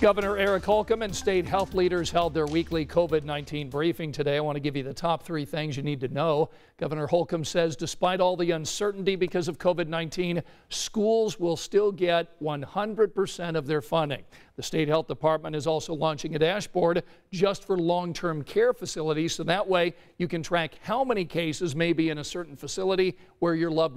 Governor Eric Holcomb and state health leaders held their weekly COVID 19 briefing today. I want to give you the top three things you need to know. Governor Holcomb says despite all the uncertainty because of COVID 19, schools will still get 100% of their funding. The state health department is also launching a dashboard just for long term care facilities, so that way you can track how many cases may be in a certain facility where your loved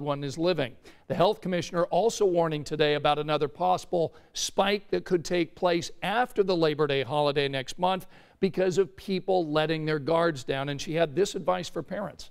one is living. The health commissioner also warning today about another possible spike that could take place after the Labor Day holiday next month because of people letting their guards down. And she had this advice for parents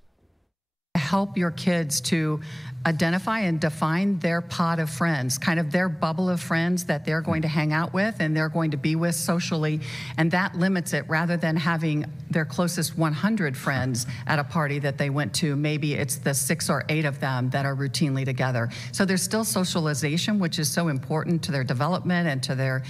help your kids to identify and define their pod of friends, kind of their bubble of friends that they're going to hang out with and they're going to be with socially. And that limits it rather than having their closest 100 friends at a party that they went to. Maybe it's the six or eight of them that are routinely together. So there's still socialization, which is so important to their development and to their,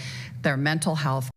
their mental health.